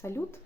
Салют!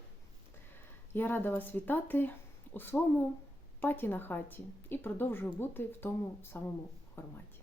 Я рада вас вітати у своєму паті на хаті і продовжую бути в тому самому форматі.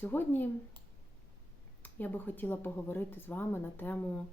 Сьогодні я би хотіла поговорити з вами на тему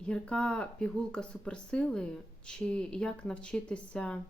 гірка пігулка суперсили, чи як навчитися,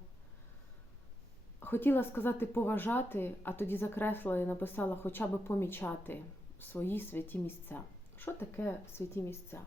хотіла сказати поважати, а тоді закреслила і написала хоча б помічати свої святі місця. Що таке святі місця?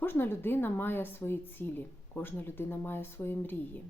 Кожна людина має свої цілі, кожна людина має свої мрії.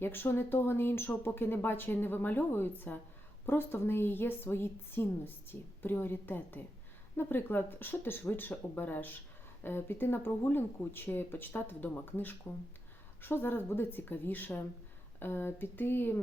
Якщо не того, не іншого, поки не бачить і не вимальовується, просто в неї є свої цінності, пріоритети. Наприклад, що ти швидше обереш? Е, Піти на прогулянку чи почитати вдома книжку? Що зараз буде цікавіше? Е, Піти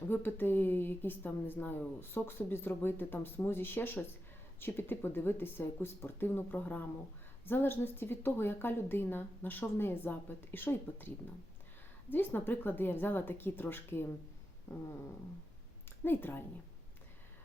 випити якийсь там, не знаю, сок собі зробити, там смузі, ще щось, чи піти подивитися якусь спортивну програму, в залежності від того, яка людина, на що в неї запит і що їй потрібно. Звісно, приклади я взяла такі трошки нейтральні,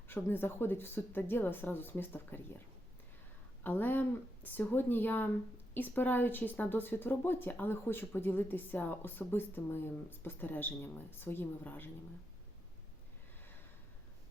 щоб не заходити в суть та діла сразу з міста в кар'єр. Але сьогодні я, і спираючись на досвід в роботі, але хочу поділитися особистими спостереженнями, своїми враженнями.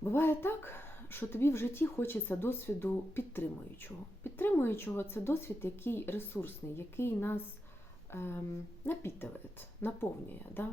Буває так, що тобі в житті хочеться досвіду підтримуючого. Підтримуючого це досвід, який ресурсний, який нас ем, напітує, наповнює. Да?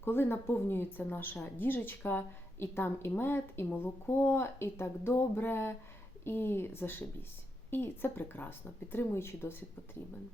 Коли наповнюється наша діжечка, і там і мед, і молоко, і так добре, і зашибісь. І це прекрасно, підтримуючий досвід потрібен.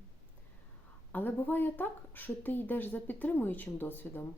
Але буває так, що ти йдеш за підтримуючим досвідом,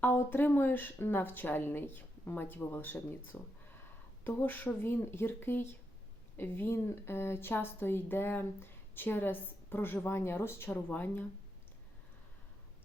а отримуєш навчальний, мать його волшебницю. Того, що він гіркий, він е, часто йде через проживання розчарування.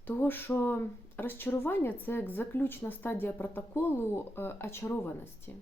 Того, що розчарування це як заключна стадія протоколу е, очарованості.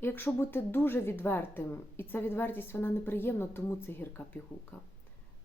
Якщо бути дуже відвертим, і ця відвертість вона неприємна, тому це гірка пігулка,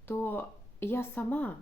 то я сама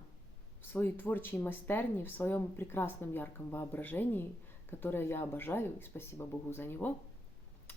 в своїй творчій майстерні, в своєму прекрасному яркому воображенні, яке я обожаю, і спасибо Богу за нього,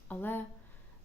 але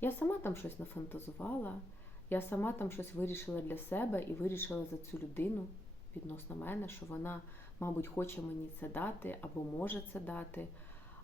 я сама там щось нафантазувала, я сама там щось вирішила для себе і вирішила за цю людину відносно мене, що вона, мабуть, хоче мені це дати, або може це дати,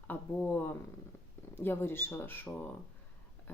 або я вирішила, що е,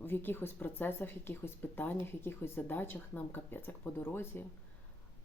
в якихось процесах, в якихось питаннях, в якихось задачах нам капець як по дорозі.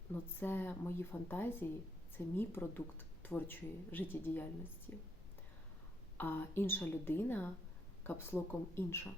Ну, це мої фантазії, це мій продукт творчої життєдіяльності. А інша людина капслоком інша.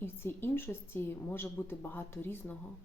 І в цій іншості може бути багато різного,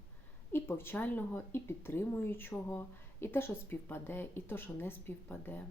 і повчального, і підтримуючого, і те, що співпаде, і те, що не співпаде.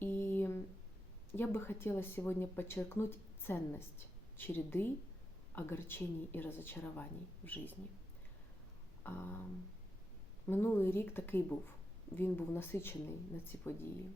І я бы хотела сегодня подчеркнуть ценность череды огорчений і разочарований в житті. Минулий рік такий був. Він був насичений на ці події.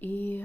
І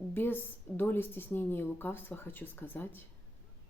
без долі стіснення і лукавства хочу сказати,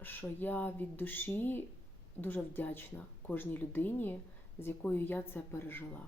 що я від душі дуже вдячна кожній людині, з якою я це пережила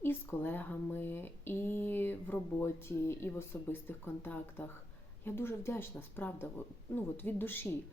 і з колегами, і в роботі, і в особистих контактах. Я дуже вдячна, справда, ну от від душі.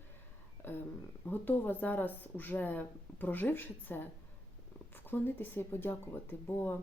Ем, готова зараз, уже проживши це, вклонитися і подякувати. Бо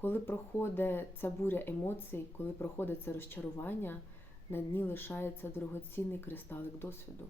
коли проходить ця буря емоцій, коли проходить це розчарування, на дні лишається дорогоцінний кристалик досвіду.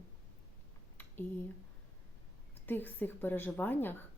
І в тих цих переживаннях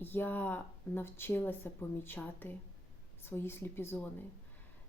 я навчилася помічати свої сліпі зони.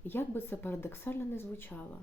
Як би це парадоксально не звучало,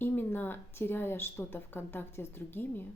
именно теряя что-то в контакте с другими,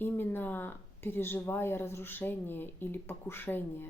именно переживая разрушення или покушення,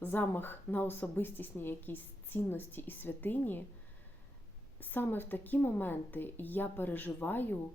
замах на особистісні якісь цінності і святині, саме в такі моменти я переживаю,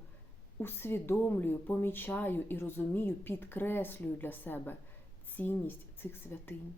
усвідомлюю, помічаю і розумію, підкреслюю для себе цінність цих святинь.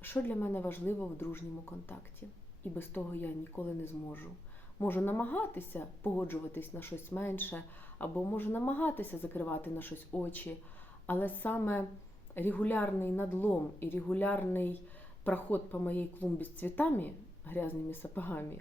Що для мене важливо в дружньому контакті? І без того я ніколи не зможу. Можу намагатися погоджуватись на щось менше, або можу намагатися закривати на щось очі, але саме регулярний надлом і регулярний проход по моїй клумбі з цвітами, грязними сапогами,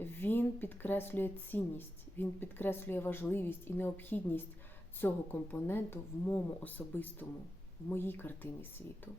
він підкреслює цінність, він підкреслює важливість і необхідність цього компоненту в моєму особистому, в моїй картині світу.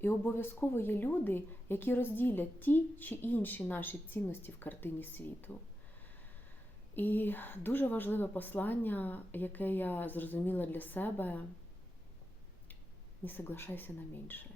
І обов'язково є люди, які розділять ті чи інші наші цінності в картині світу. І дуже важливе послання, яке я зрозуміла для себе, не соглашайся на менше.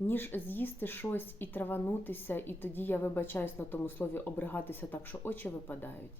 Ніж з'їсти щось і траванутися, і тоді я вибачаюсь на тому слові обригатися так, що очі випадають.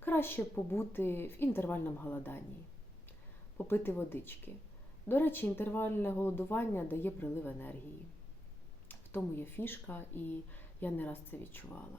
Краще побути в інтервальному голоданні, попити водички. До речі, інтервальне голодування дає прилив енергії. В тому є фішка, і я не раз це відчувала.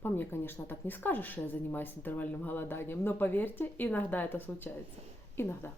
По мне, конечно, так не скажешь, что я занимаюсь интервальным голоданием, но поверьте, иногда это случается. Іногда.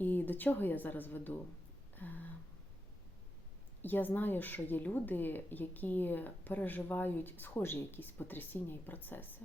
І до чого я зараз веду? Е, Я знаю, що є люди, які переживають схожі якісь потрясіння і процеси.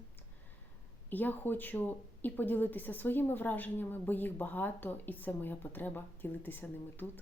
Я хочу і поділитися своїми враженнями, бо їх багато, і це моя потреба ділитися ними тут.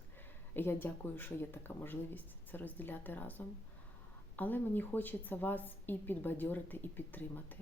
Я дякую, що є така можливість це розділяти разом. Але мені хочеться вас і підбадьорити, і підтримати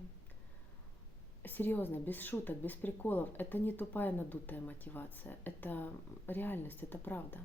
Серьезно, без шуток, без приколов. Это не тупая надутая мотивация. Это реальность, это правда.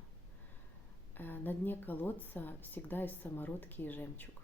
Е, На дні колодця всегда є самородки і жемчуг.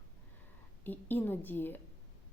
І іноді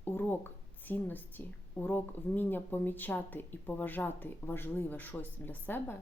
урок цінності, урок вміння помічати і поважати важливе щось для себе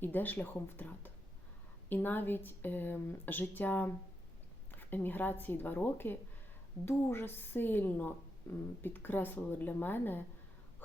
йде шляхом втрат. І навіть е, життя в еміграції два роки дуже сильно м, підкреслило для мене,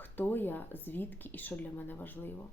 хто я, звідки і що для мене важливо.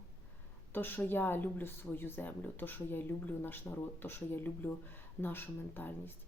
То, що я люблю свою землю, то, що я люблю наш народ, то, що я люблю нашу ментальність.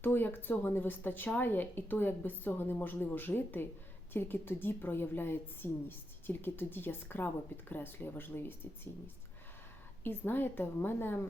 То, як цього не вистачає, і то, як без цього неможливо жити, тільки тоді проявляє цінність, тільки тоді яскраво підкреслює важливість і цінність. І знаєте, в мене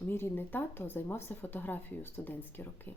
мій рідний тато займався фотографією студентські роки.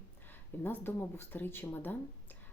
І в нас вдома був старий чемодан,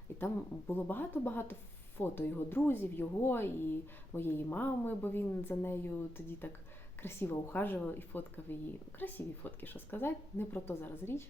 і там було багато-багато фото його друзів, його і моєї мами, бо він за нею тоді так красиво ухажував і фоткав її. Красиві фотки, що сказати, не про то зараз річ.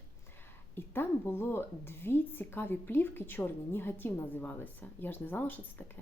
І там було дві цікаві плівки чорні, негатив називалися. Я ж не знала, що це таке.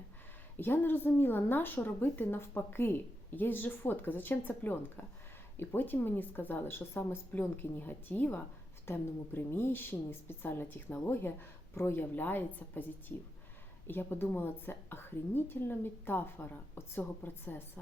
Я не розуміла, на що робити навпаки. Є же фотка, зачем ця пленка? І потім мені сказали, що саме з пленки негатива в темному приміщенні спеціальна технологія проявляється позитив. І я подумала, це охренітельна метафора оцього процесу.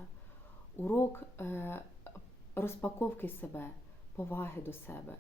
Урок е, розпаковки себе, поваги до себе,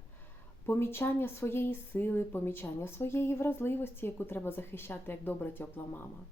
помічання своєї сили, помічання своєї вразливості, яку треба захищати як добра тепла мама,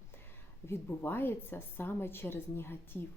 відбувається саме через негатив,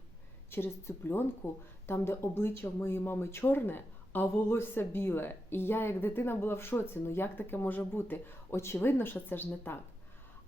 через цю пленку, там, де обличчя в моєї мами чорне, а волосся біле. І я, як дитина, була в шоці. Ну як таке може бути? Очевидно, що це ж не так.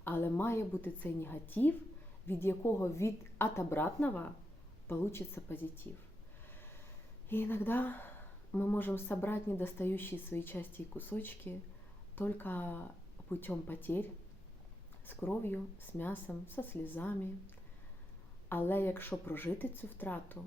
Але має бути цей негатив, від якого від от обратного получится позитив. И иногда мы можем собрать недостающие свои части и кусочки только путем потерь, з кров'ю, з м'ясом, со слізами. Але якщо прожити цю втрату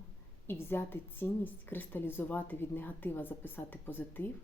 і взяти цінність, кристалізувати від негатива, записати позитив,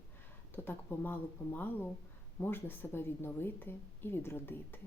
то так помалу-помалу можна себе відновити і відродити.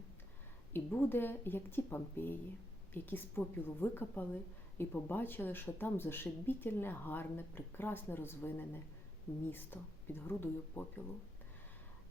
І буде, як ті Помпеї, які з попілу викопали і побачили, що там зашибітельне, гарне, прекрасне розвинене місто під грудою попілу.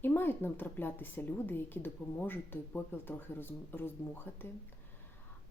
І мають нам траплятися люди, які допоможуть той попіл трохи роздмухати.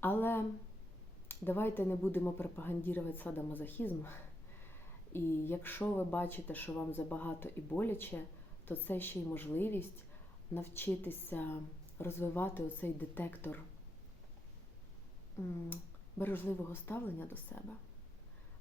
Але давайте не будемо пропагандувати садомазохізм. І якщо ви бачите, що вам забагато і боляче, то це ще й можливість навчитися розвивати оцей детектор бережливого ставлення до себе.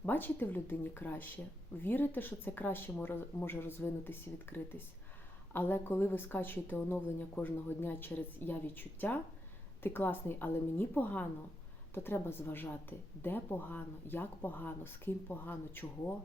Бачите в людині краще, вірите, що це краще може розвинутися і відкритись. Але коли ви скачуєте оновлення кожного дня через я відчуття, ти класний, але мені погано, то треба зважати, де погано, як погано, з ким погано, чого,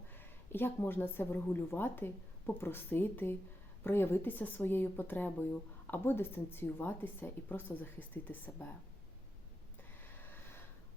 і як можна це врегулювати, попросити, проявитися своєю потребою або дистанціюватися і просто захистити себе.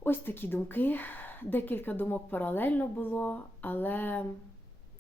Ось такі думки. Декілька думок паралельно було, але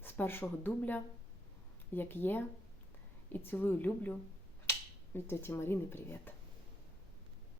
з першого дубля, як є, і цілую люблю від тіті Маріни привіт.